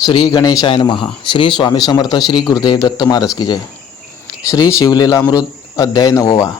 श्री गणेशाय महा श्री स्वामी समर्थ श्री गुरुदेव दत्त महाराज की जय. श्री शिवलीलामृत अध्याय नववा.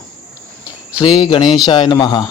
श्री गणेशाय महा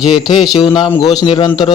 जेथे शिवनाम घोष निरंतर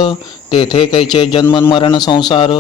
तेथे कैचे जन्मनमरण संसार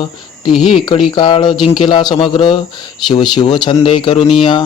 तीही कडी काळ जिंकेला समग्र शिव शिव छंदे करुनिया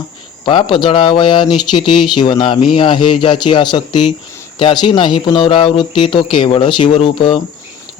पाप जळावया निश्चिती शिवनामी आहे ज्याची आसक्ती त्यासी नाही पुनरावृत्ती तो केवळ शिवरूप.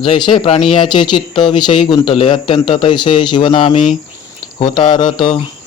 जैसे प्राणियाचे चित्त विषयी गुंतले अत्यंत तैसे शिवनामी होता रत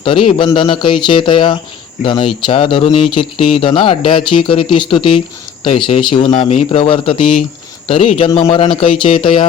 तरी बंधन कैचे तया? धन इच्छा धरुणी चित्ती धनाढ्याची करीती स्तुती तैसे शिवनामी प्रवर्तती तरी जन्ममरण कैचे तया?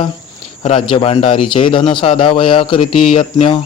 राज्य भांडारीचे धन साधावया करीती यत्न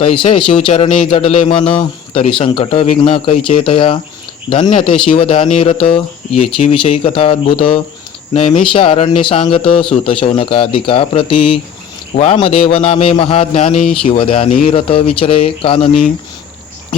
तैसे शिवचरणी जडले मन तरी संकट विघ्न कैचे तया? धन्य ते शिवध्यानी रत येची विषयी कथा अद्भुत नैमिष अरण्य सांगत सुतशोनकादिका प्रती. वामदेव नामे महाज्ञानी शिवध्यानी रथ विचरे काननी.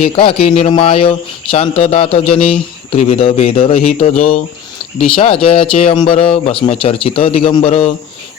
एकाकी निर्माय शांत दात जनी त्रिविध भेदरहित जो. दिशा जयाचे अंबर भस्मचर्चित दिगंबर.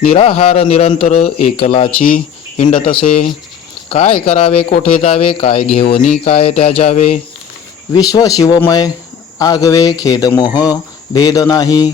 निराहार निरंतर एकलाची हिंडतसे काय करावे कोठे जावे काय घेऊनी काय त्याजावे. विश्व शिवमय आगवे खेदमोह भेद नाही.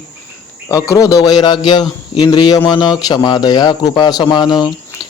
अक्रोध वैराग्य इंद्रिय मन क्षमादया कृपा समान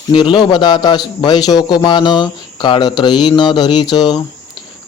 निर्लोभदाता भयशोकमान काळत्रयी न धरीच.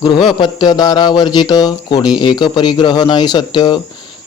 गृहपत्य दारावर्जित कोणी एक परिग्रह नाही सत्य.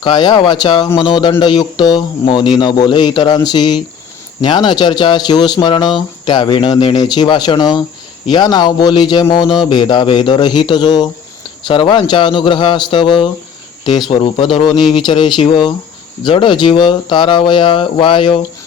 काया वाचा मनोदंडयुक्त मौनी न बोले इतरांशी. ज्ञानचर्चा शिवस्मरण त्यावेण नेण्याची भाषण. या नाव बोलीचे मौन भेदाभेदरहित जो. सर्वांच्या अनुग्रहास्तव ते स्वरूप धरोनी विचरे शिव. जड जीव तारावया वाय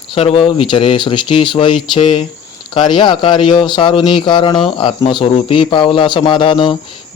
सर्व विचरे सृष्टी स्वइच्छे। कार्याकार्य सारुनी कारण आत्मस्वरूपी पावला समाधान।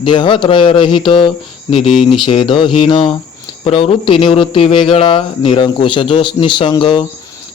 देहत्रयरहित निधी निषेधहीन। प्रवृत्ती निवृत्ती वेगळा निरंकुश जो निसंग।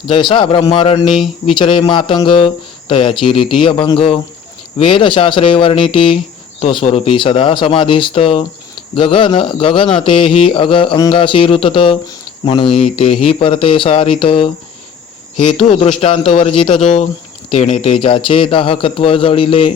जैसा ब्रह्मारण्यी विचरे मातंग तयाची रीती अभंग। वेदशास्त्रे वर्णिती तो स्वरूपी सदा समाधिस्थ। गगन गगन तेही अग अंगासी रुतत। म्हणून तेही परते सारित. हेतू दृष्टांत वर्जित जो तेणे तेजाचे दाहकत्व जळिले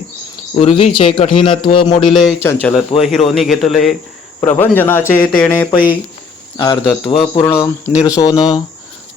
उर्वीचे कठीणत्व मोडिले चंचलत्व हिरोनी घेतले. प्रभंजनाचे तेणे पै आर्धत्व पूर्ण निरसोन.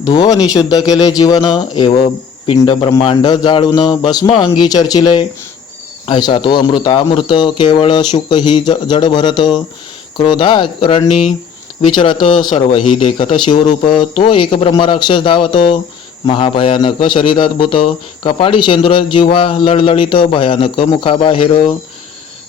धुव निशुद्ध केले जीवन एव पिंड ब्रह्मांड जाळून भस्म अंगी चर्चिले. ऐसा तो अमृतामृत केवळ शुक ही ज जड भरत क्रोधारण्यी विचारत सर्व ही देखत शिवरूप तो एक ब्रह्मराक्षस धावत. महाभयानक शरीर अद्भुत कपाळी शेंद्र जिव्हा लळलळीत भयानक मुखाबाहेर.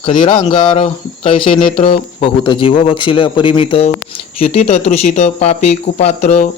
खदिरांगार तैसे नेत्र बहुत जीव बक्षिले अपरिमित. श्युतीत तृषित पापी कुपात्र.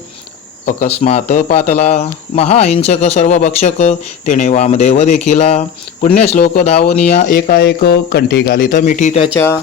अकस्मात पातला महाहिंसक सर्व भक्षक तिने वामदेव देखिला. पुण्यश्लोक धावनिया एकाएक कंठी घालित मिठी त्याच्या.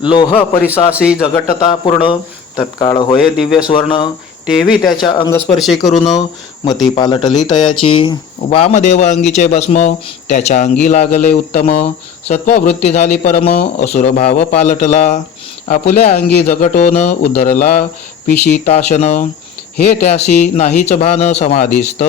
लोह परिसासी जगटता पूर्ण. तत्काळ होय दिव्य स्वर्ण तेवी त्याच्या अंगस्पर्शे करून मती पालटली तयाची. वामदेव अंगीचे भस्म त्याच्या अंगी लागले उत्तम. सत्ववृत्ती झाली परम असुर भाव पालटला. आपुल्या अंगी जगटोन उधरला पिशी ताशन. हे त्यासी नाहीच भान समाधिस्त.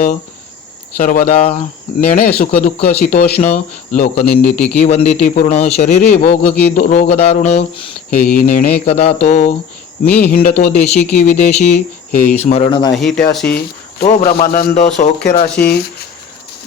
सर्वदा नेणे सुख दुःख शीतोष्ण लोकनिंदिती की वंदिती पूर्ण शरीरी भोग की दो- रोग दारुण हेही नेणे कदा तो. मी हिंडतो देशी की विदेशी हे स्मरण नाही त्यासी तो ब्रह्मानंद सौख्यराशी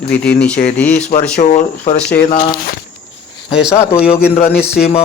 विधी निषेधी स्पर्शो स्पर्शेना. ऐसा तो योगींद्र निस्सीम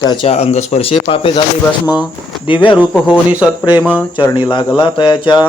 त्याच्या अंगस्पर्शे पापे झाले भस्म. दिव्य रूप होनी सत्प्रेम चरणी लागला त्याच्या.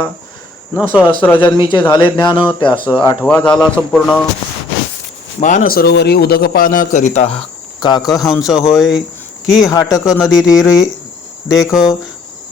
न सहस्र जन्मीचे झाले ज्ञान त्यास आठवा झाला संपूर्ण. मान सरोवरी उदकपान करिता काक हंस होय की हाटक नदी तीरी देख।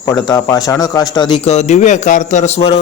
पडता पाषाण काष्टाधिक दिव्य कारतर स्वर।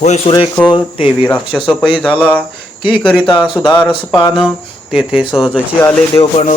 होय सुरेख तेवी राक्षस पै झाला। की करिता सुधारस पान तेथे सहजची आले देवपण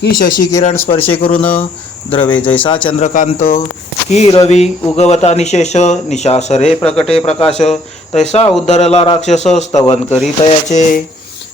की शशी किरण स्पर्शे करून द्रवे जैसा चंद्रकांत। की रवी उगवता निशेष निशासरे प्रकटे प्रकाश। तैसा उद्धरला राक्षस स्तवन करी तयाचे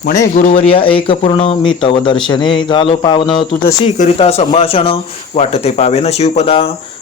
म्हणे गुरुवर्या एक पूर्ण मी तव दर्शने झालो पावन. तुझशी करिता संभाषण वाटते पावेन शिवपदा.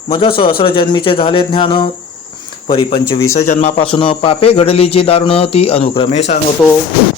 मज सहस्र जन्मीचे झाले ज्ञान. परिपंचवीस जन्मापासून पापे घडलीची दारुण ती अनुक्रमे सांगतो.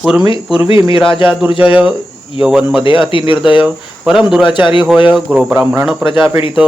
पूर्वी पूर्वी मी राजा दुर्जय यवनमध्ये अति निर्दय. परम दुराचारी होय गृहब्राह्मण प्रजापीडित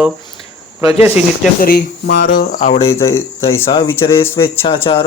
प्रजेसी नित्य करी मार आवडे जै जैसा विचरे स्वेच्छाचार.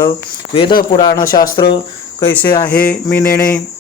वेद पुराण शास्त्र कैसे आहे मी नेणे?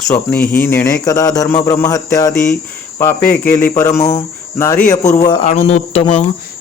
स्वप्नी ही नेणे कदा धर्म ब्रह्महत्यादी पापे केली परम नारी अपूर्व आणुनोत्तम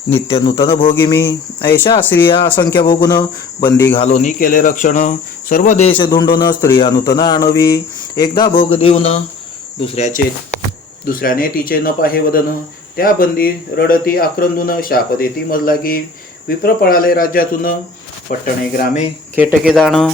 नित्य नूतन भोगी मी. ऐशा स्त्रिया असंख्य भोगून बंदी घालोनी केले रक्षण. सर्व देश धुंडून स्त्रिया नूतन आणवी. एकदा भोग देऊन दुसऱ्याचे दुसऱ्याने तिचे न पाहे वदन. त्या बंदी रडती आक्रंदून शाप देती मजलागी. विप्र पळाले राज्यातून पट्टणे ग्रामे खेटके जाणं.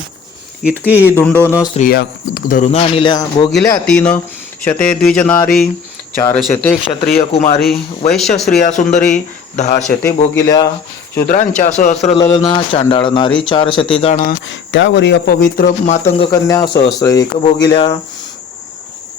इतकी ही धुंडोन स्त्रिया धरून आणल्या भोगिल्या तीन. शते द्विजनारी चार शते क्षत्रिय कुमारी वैश्य स्त्रिया सुंदरी दहा शते भोगिल्या. शूद्रांच्या सहस्र ललना चांडाळणारी चार शते जाणा. त्यावरी अपवित्र मातंग कन्या सहस्र एक भोगिल्या.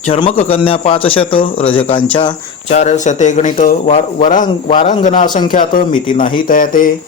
चर्मक कन्या पाच शत रजकांच्या चार शते गणित. वार वरांग वारांगना संख्यात मिती नाही तयाते.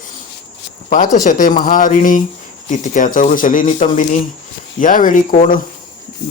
पाच शते महारिणी तितक्या चौरुशली नितंबिनी. यावेळी कोण?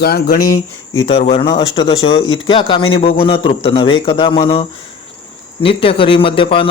गा गणी इतर वर्ण अष्टदश इतक्या कामिनी बघून तृप्त नव्हे कदा मन. नित्य करी मद्यपान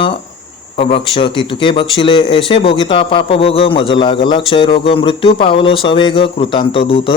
अभक्ष तितुके बक्षिले. ऐसे भोगिता पापभोग मज लागला क्षयरोग मृत्यू पावलं सवेग कृतांत दूत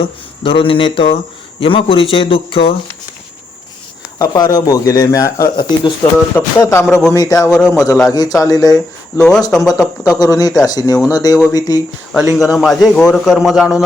धरून नेत यमपुरीचे दुःख. अपार भोगिले म्या अतिदुस्तर तप्त ताम्रभूमी त्यावर मजलागी चालिले. लोहस्तंभ तप्त करुनी त्यासी नेऊन देवविती अलिंगन माझे घोर कर्म जाणून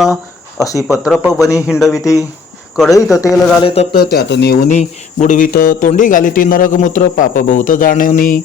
अशी पत्रप बनी हिंडविती. कढईत तेल झाले तप्त त्यात नेऊनी बुडवीत. तोंडी घालिती नरकमूत्र पाप बहुत जाणवनी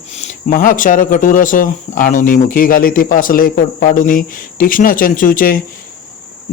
महाक्षार कटुरस आणुनी मुखी घालिती पासले प- पाडुनी. तीक्ष्ण चंचूचे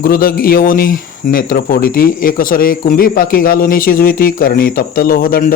गृद येवोनी नेत्र फोडिती. एकसरे कुंभी पाकी घालून शिजविती. करणी तप्त लोहदंड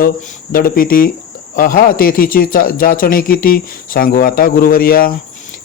दडपिती. अहा तेथीची चा जाचणी किती? सांगू आता गुरुवर्या.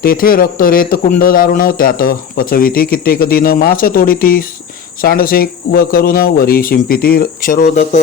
तेथे रक्त रेत कुंड दारुण त्यात. पचविती कित्येक दिन मास तोडिती. सांडसे व करून वरी शिंपिती क्षरोदक.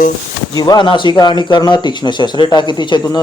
जीवा नासिका आणि कर्ण तीक्ष्ण शस्त्रे टाकीती छेदून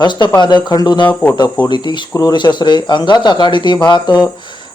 हस्तपाद खंडून पोट फोडिती क्रूर शस्त्रे. अंगाचा काढिती भात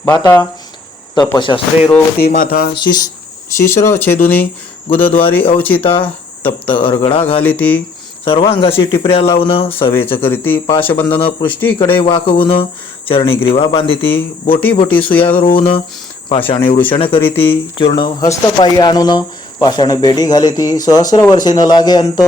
भाता. तपशस्त्रे रोवती माथा. शिश शिश्र छेदुनी. गुदद्वारी अवचिता तप्त अर्गडा घालिती. सर्वांगाशी टिपऱ्या लावणं सवेच करीती पाशबंधनं पृष्ठीकडे वाकवून चरणी ग्रीवा बांधिती बोटी बोटी सुया रोवून पाषाणे वृषण करीती चूर्ण हस्तपायी आणून पाषाण बेडी घालिती सहस्र वर्षे न लागे अंत.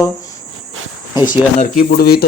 एशिया नरकी बुडवीत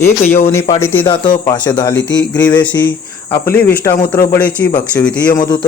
एक यवनी पाडिती दात पाश धालिती ग्रीवेशी आपली विष्टामूत्र बळेची भक्षविती यमदूत.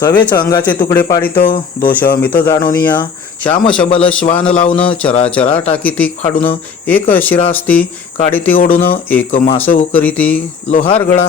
सवेच अंगाचे तुकडे पाडित दोष मित जाणोनिया श्याम शबल श्वान लावून चराचरा टाकीती फाडून एक शिरास्ती काढिती ओढून एक मास करीती लोहार गळा.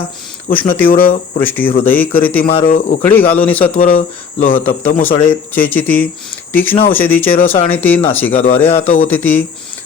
उष्ण तीव्र पृष्ठी हृदयी करीती मार उखडी घालून सत्वर लोह तप्त मुसळे चेचिती तीक्ष्ण औषधीचे रस आणीती नासिकाद्वारे आत होती ती.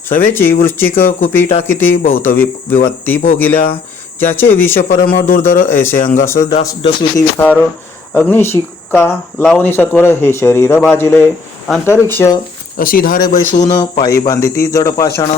सवेची वृश्चिक कुपी टाकीती बहुत वि विवत्ती भोगिल्या. ज्याचे विषपरम दुर्धर ऐसे अंगास डास डसविती विखार अग्निशिका लावणी सत्वर हे शरीर भाजिले. अंतरिक्ष अशी धारे बैसून पायी बांधिती जडपाषण.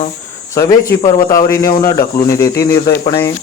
सभेची पर्वतावरी नेऊन ढकलून देती निर्दयपणे.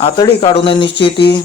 आतडी काढून निश्चिती.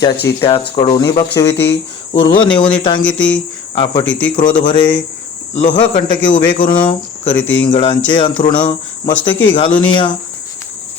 ज्याची त्याच कडोनी बक्षविती. उर्व नेऊनी टांगिती. आपटिती क्रोध भरे. लोह कंटके उभे करून करीती इंगळांचे अंथरुण. मस्तकी घालून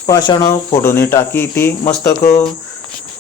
पाषाण फोडून टाकी ती मस्तक.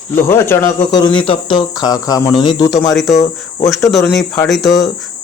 लोह अचानक करुनी तप्त खा खा म्हणून दूत मारित ओष्ट धरुनी फाडित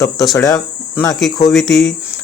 तप्त सड्या नाकी खोविती.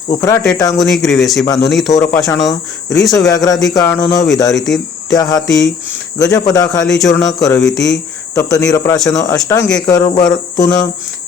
उफराटे टांगुनी ग्रीवेसी बांधुनी थोर पाषाण रीस व्याघ्राधिका आणून विदारिती त्या हाती गजपदाखाली चूर्ण करविती तप्त निरप्राशन अष्टांगे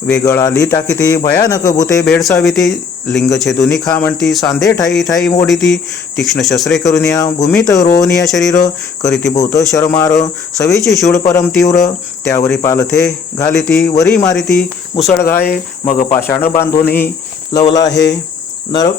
वेगळाली टाकीती भयानक भूते भेडसाविती लिंग छेदुनी खा म्हणती सांधे ठाई ठाई मोडिती तीक्ष्ण शस्त्रे करुनिया भूमित रोनिया शरीर करीती भूत शरमार सवेची शूळ परम तीव्र त्यावरी पालथे घालिती वरी मारिती मुसळघाये मग पाषाण बांधुनी लवला हे. नर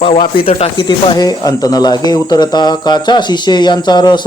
पा वापित टाकीती पाहे अंत न लागे उतरता. काचा शिष्य यांचा रस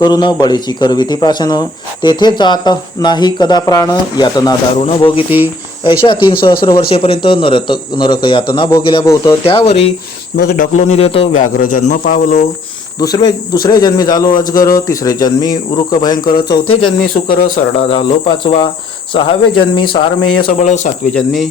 करून बळीची करविती प्राशन तेथे जात नाही कदा प्राण. यातना दारुण भोगिती. ऐशा तीन सहस्र वर्षेपर्यंत नरत नरक यातना भोगिल्या भोवत. त्यावरी मग ढकलो देत व्याघ्र जन्म पावलो. दुसरे दुसरे जन्मी झालो अजगर. तिसरे जन्मी वृक भयंकर. चौथे जन्मी सुकर. सरडा झालो पाचवा. सहावे जन्मी सारमेय सबळ. सातवे जन्मी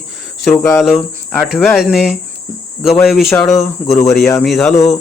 शृगाल. आठव्याने गवय विशाळ गुरुवर्या मी झालो.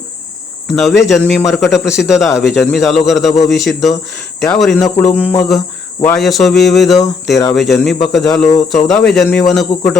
नववे जन्मी मर्कट प्रसिद्ध दहावे जन्मी झालो गर्दभ विसिद्ध. त्यावरी नकुळू मग वायस विविध तेरावे जन्मी बक झालो चौदावे जन्मी वनकुकुट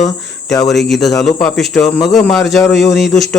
त्यावरी गीत झालो पापिष्ट मग मार्जार योनी दुष्ट.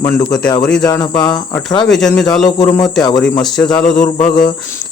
मंडुक त्यावरी जाणपा अठरावे जन्मी झालो कुर्म. त्यावरी मत्स्य झालो दुर्भग.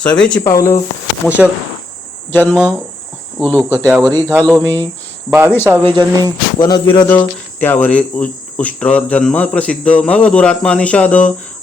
सवेची पावलं मुशक जन्म उलूक त्यावरी झालो मी. बावीसावे जन्मी वनद्विरद त्यावरी उ पुष्ट जन्म प्रसिद्ध मग दुरात्मा निषाद.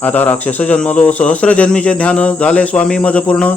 आता राक्षस जन्मलो सहस्र जन्मीचे ध्यान झाले स्वामी मज पूर्ण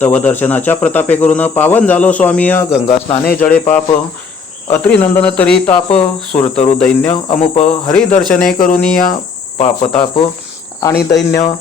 तव दर्शनाच्या प्रतापे करून पावन झालो स्वामी गंगा स्नाने जळे पाप. अत्रिनंदन तरी ताप सुरतरु दैन्य अमुप हरिदर्शने करुनिया पापताप. आणि दैन्य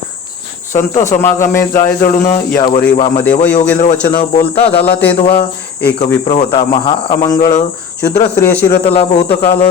संत समागमे जाय जडून यावरी वामदेव योगेंद्र वचन बोलता झाला ते द्वा. एक विप्र होता महा अमंगळ. शुद्र स्त्रिय शिरतला बहुत काल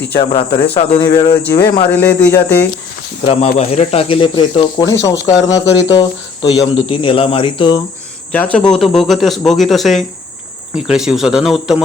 तिच्या भ्रातरे साधुनी वेळ जिवे मारिले द्विजाते. ग्रामाबाहेर टाकिले प्रेत कोणी संस्कार न करीत तो यमदुती नेला मारित. ज्याचं भोवत भोगत भोगीत असे इकडे शिवसदन उत्तम.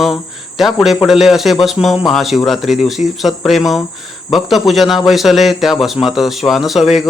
त्यापुढे पडले असे भस्म महाशिवरात्री दिवशी सत्प्रेम. भक्तपूजना बैसले त्या भस्मात श्वान सवेग.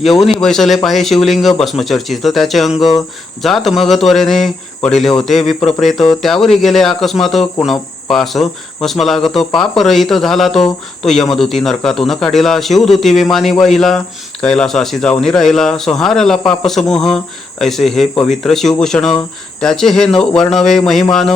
येऊनी बैसले पाहे शिवलिंग भस्मचर्चित त्याचे अंग. जात मग त्वरेने पडिले होते विप्रप्रेत. त्यावरी गेले अकस्मात कुण पास भस्म लागत पापरहित झाला तो. तो यमदूती नरकातून काढिला शिवदूती विमानी वाहिला. कैलासाशी जाऊन राहिला संहारला पापसमूह. ऐसे हे पवित्र शिवभूषण त्याचे हे न वर्णवे महिमान.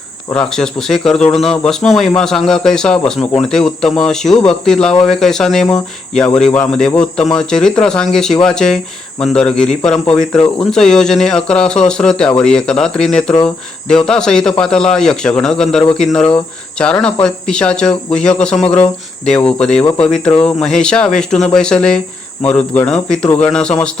राक्षस पुसे कर जोडणं भस्म महिमा सांगा कैसा भस्म कोणते उत्तम शिवभक्तीत लावावे कैसा नेम? यावरी वामदेव उत्तम चरित्र सांगे शिवाचे. मंदरगिरी परमपवित्र उंच योजने अकरा सहस्र त्यावरी एकदा त्रिनेत्र. देवता सहित पातला यक्षगण गंधर्व किन्नर. चारण प पिशाच गुह्यक समग्र. देव उपदेव पवित्र महेशा वेष्टून बैसले. मरुद्गण पितृगण समस्त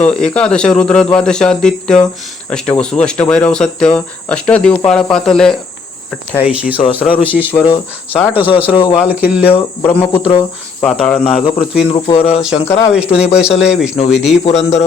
एकादश रुद्र द्वादश आदित्य. अष्टवसु अष्टभैरव सत्य. अष्टदिवपाळ पातले अठ्ठ्याऐंशी सहस्र ऋषीश्वर साठ सहस्र वालखिल्य ब्रह्मपुत्र पाताळ नाग पृथ्वी नृपर शंकरा विष्णुनी बैसले विष्णुविधी पुरंदर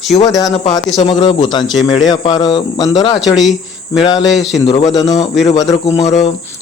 शिवध्यान पाहती समग्र भूतांचे मेळे अपार मंदराचडी मिळाले सिंधुरवदन वीरभद्रकुमार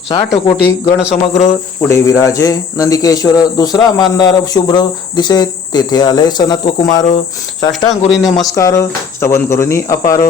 साठ कोटी गण समग्र पुढे विराजे नंदिकेश्वर दुसरा मानदार शुभ्र दिसे तेथे आले सनत्व कुमार साष्टांगुरी नमस्कार स्तवन करुनी अपार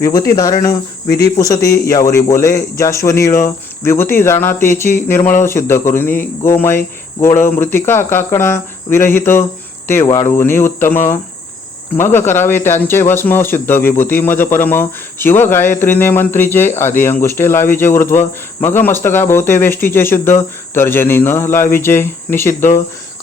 विभूती धारण विधी पुसती यावरी बोले जाश्वनीळ विभूती जाणातेची निर्मळ शुद्ध करुनी गोमय गोळ मृतिका काकणा विरहित. ते वाढवूनी उत्तम. मग करावे त्यांचे भस्म शुद्ध विभूती मज परम. शिव गायत्रीने मंत्रीचे आदी अंगुष्टे लावीचे ऊर्ध्व. मग मस्तका भोवते वेष्टीचे शुद्ध तर्जनी न लावीचे निषिद्ध.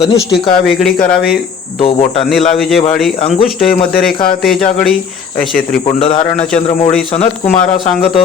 कनिष्ठिका वेगळी करावी. दो बोटांनी लाविजे भाडी अंगुष्टे मध्यरेखा तेजागडी. ऐसे त्रिपुंड धारण चंद्रमोळी सनत कुमारा सांगत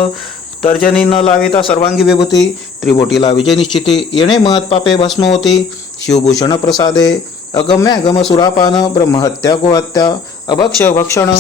तर्जनी न लाविता सर्वांगी विभूती. त्रिबोटी लाविजे निश्चिती. येणे महत पापे भस्म होती. शिवभूषण प्रसादे. अगम्य अगम सुरापान. ब्रह्महत्या गोहत्या. अभक्ष भक्षण.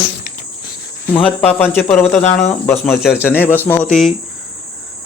महत्पापांचे पर्वत जाणं. भस्मचर्चने भस्म होती.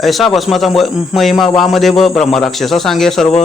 ऐसा भस्माचा म- महिमा वामदेव ब्रह्मराक्षस सांगे सर्व.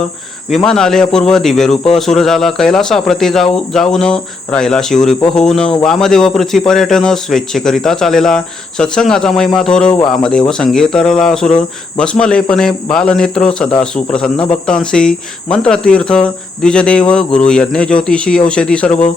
विमान आले अपूर्व दिव्यरूप असुर झाला कैलासा प्रती जाऊ जाऊन. राहिला शिवरूप होऊन. वामदेव पृथ्वी पर्यटन स्वेच्छेकरिता चालेला. सत्संगाचा महिमा थोर वामदेव संगे तरला असुर. भस्मलेपने बालनेत्र सदा सुप्रसन्न भक्तांसी. मंत्रतीर्थ द्विजदेव गुरु यज्ञ ज्योतिषी औषधी सर्व.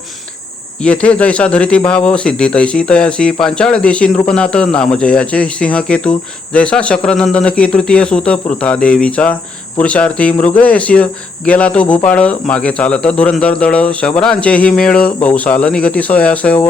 येथे जैसा धरिती भाव सिद्धी तैसी तयासी पांचाळ देशी नृपनाथ नामजयाचे सिंह केतू जैसा शक्रनंदन की तृतीय सुत पृथा देवीचा पुरुषार्थी मृगयस्य गेला तो भूपाळ मागे चालत धुरंधर दळ शबरांचेही मेळ बहुसाल निगती सयासव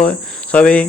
सवे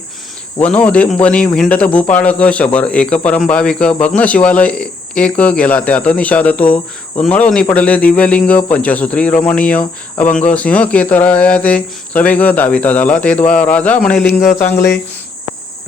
वनो दे वनी भिंडत भूपाळक शबर एक परमभाविक भग्न शिवालय एक गेला त्यात निषाद तो. उन्मळवणी पडले दिव्यलिंग पंचसूत्री रमणीय. अभंग सिंह केतराया ते सवेग दाविता झाला ते द्वा. राजा म्हणे लिंग चांगले.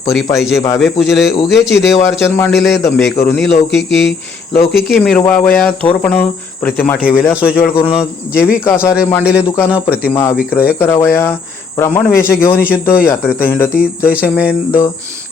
परी भावे पूजले. उगेची देवार्चन मांडिले. दंबे करुनी लौकिकी. लौकिकी मिरवावया थोरपण. प्रतिमा ठेविल्या सोजवळ करून जेवी कासारे मांडिले दुकान. प्रतिमा विक्रय करावया. ब्राह्मण वेश घेऊन शुद्ध यात्रेत हिंडती जैसे मेंद.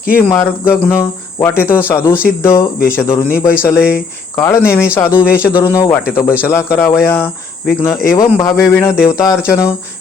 की मार्गघ्न वाटेत साधू सिद्ध वेश धरुनी बैसले. काळ नेहमी साधू वेश धरून वाटेत बैसला करावया. विघ्न एवं भावे विण देवतार्चन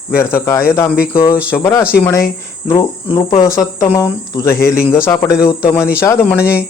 व्यर्थ काय दांभिक शबराशी म्हणे नृ नृप सत्तम तुझं हे लिंग सापडले उत्तम निषाद म्हणजे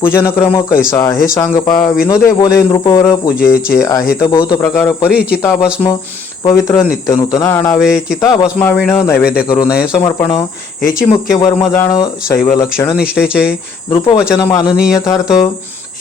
पूजनक्रम कैसा हे सांग पा विनोदे बोले नृपवर पूजेचे आहेत बहुत प्रकार परिचिता भस्म पवित्र नित्य नूतन आणावे. चिताभस्माविण नैवेद्य करू नये समर्पण. हेची मुख्य वर्म जाण शैव लक्षण निष्ठेचे. नृपवचन मानुनी यथार्थ.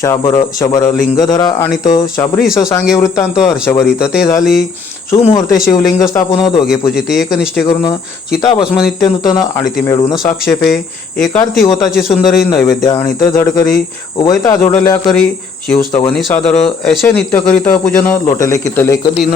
शाबर शबर लिंगधरा आणि तो स सांगे वृत्तांत हर्षभरीत ते झाली. सुमुहूर्ते शिवलिंग स्थापून दोघे पूजिती एकनिष्ठे करून. चिताभस्म नित्य नूतन आणि ती मिळून साक्षेपे. एकार्थी होताची सुंदरी नैवेद्य आणि तर धडकरी उभयता जोडल्या करी. शिवस्तवनी सादर. ऐसे नित्य करीत पूजन. लोटले कितले कदीन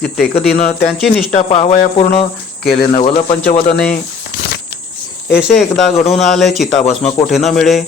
कित्येक दिनं त्यांची निष्ठा पाहवया पूर्ण केले नवल पंचवदने ऐसे एकदा घडून आले चिताभस्म कोठे न मिळे.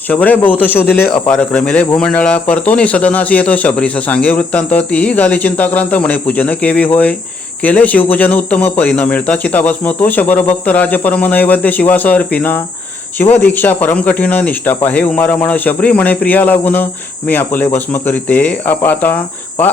शबरे बहुत शोधिले अपार क्रमिले भूमंडळा परतोनी सदनासी येत शबरीस सांगे वृत्तांत तीही झाली चिंताक्रांत म्हणे पूजन केवी होय. केले शिवपूजन उत्तम परिण मिळता चिताभस्म तो शबर भक्त राज परम नैवेद्य शिवास अर्पिना. शिवदीक्षा परम कठीण निष्ठा पाहे उमारा म्हण शबरी म्हणे प्रिया लागून मी आपले भस्म करीते आप आता पा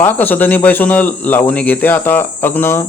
पाक सदनी बैसून लावून घेते आता अग्न.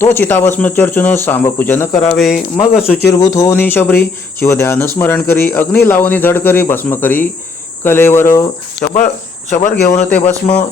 तो चिताभस्म चर्चून सांबपूजन करावे. मग सुचिरभूत होऊनी शबरी. शिवध्यान स्मरण करी. अग्नी लावणी झड करी भस्म करी. कलेवर शबर शबर घेऊन ते भस्म.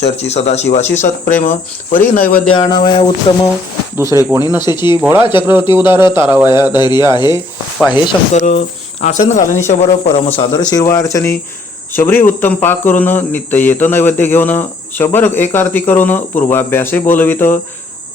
चर्ची सदाशिवाशी सत्प्रेम. परी नैवेद्य आणावया उत्तम. दुसरे कोणी नसेची. भोळा चक्रवर्ती उदार तारावया धैर्य आहे. पाहे शंकर. आसन घालणी शबर परम सादर शिरवा अर्चनी. शबरी उत्तम पाक करून नित्य येत नैवेद्य घेऊन शबर एकार्ती करून पूर्वाभ्यासे बोलवित.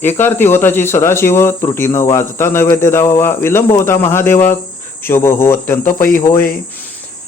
एकार्ती होताची सदाशिव त्रुटी न वाजता नैवेद्य दावावा विलंब होता महादेवा क्षोभ हो अत्यंत पै होय.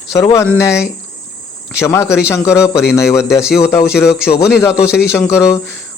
सर्व अन्याय क्षमा करी शंकर परी नैवेद्यासी होता उशीर क्षोभनी जातो श्री शंकर.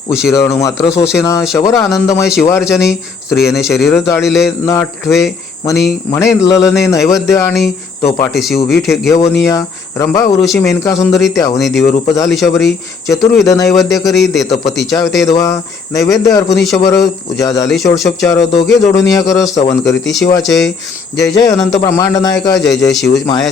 उशीर मात्र सोसेना शबर आनंदमय शिवार्चनी स्त्रियेने शरीर जाळीले न आठवे मनी म्हणे ललने नैवेद्य आणि तो पाठीशी उभी ठे घेवनिया रंभा उरुषी मेनका सुंदरी त्याहुनी दिवरूप झाली शबरी. चतुर्विध नैवेद्य करी देत पतीच्या तेधवा. नैवेद्य अर्पणी शबर पूजा झाली षोडशोपचार. दोघे जोडून या कर स्तवन करीती शिवाचे. जय जय अनंत ब्रह्मांड नायका जय जय शिव माया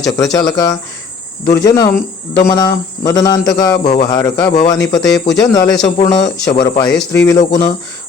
चक्रचालका. दुर्जन दमना मदनांतका भवहारका भवानीपते पूजन झाले संपूर्ण शबर पाहे स्त्री विलोकुन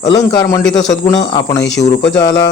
अलंकार मंडित सद्गुण आपणही शिवरूप जाला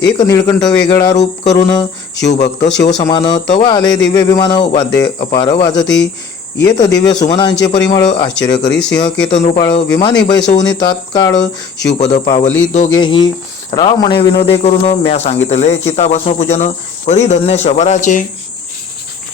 एक निळकंठ वेगळा रूप करून शिवभक्त शिवसमान तवा आले दिव्य विमान वाद्य अपार वाजती. येत दिव्य सुमनांचे परिमळ आश्चर्य करी सिंह केतनृपाळ विमाने बैसवून तात्काळ शिवपद पावली दोघेही. राव म्हणे विनोदे करून म्या सांगितले चिताभस्म पूजन परिधन्य शबराचे.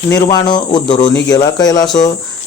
निर्वाण उद्धरोनी गेला कैलास.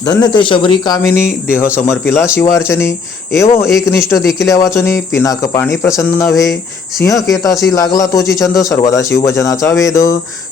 धन्य ते शबरी कामिनी देह समर्पिला शिवार्चनी. एव एकनिष्ठ देखिल्या वाचुनी पिनाक पाणी प्रसन्न नव्हे. सिंह केतासी लागला तोची छंद सर्वदा शिवभजनाचा वेद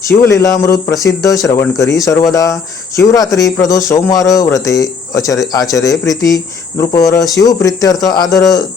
शिवलीलामृत प्रसिद्ध श्रवण करी सर्वदा. शिवरात्री प्रदोष सोमवार व्रते अचरे आचरे प्रीती. नृपवर शिवप्रित्यर्थ आदर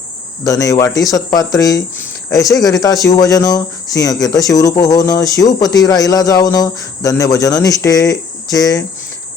धने वाटी सत्पात्री. ऐसे करिता शिवभजन सिंहकेत शिवरूप होन शिवपती राहिला जावन धन्य भजन निष्ठेचे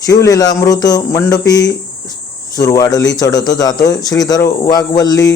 शिवलीलामृत मंडपी सुरवाडली चढत जात श्रीधर वाघवल्ली.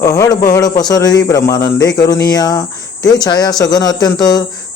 अहड बहड पसरली ब्रह्मानंदे करुनिया. ते छाया सगन अत्यंत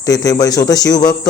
तेथे बैसोत शिवभक्त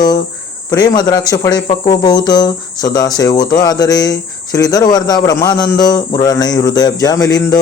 प्रेम द्राक्ष फळे पक्व बहुत सदा सेवत आदरे. श्रीधर वरदा ब्रह्मानंद मृळाने हृदयाब्जा मिलिंद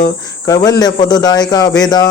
कैवल्य पददायका भेदा.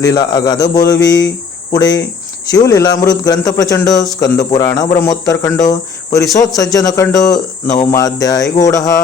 लीला अगाध बोलवी. पुढे शिवलीलामृत ग्रंथ प्रचंड ब्रह्मोत्तरखंड ब्रह्मोत्तर खंड परिसोत सज्जनखंड नवमाध्याय गोडहा.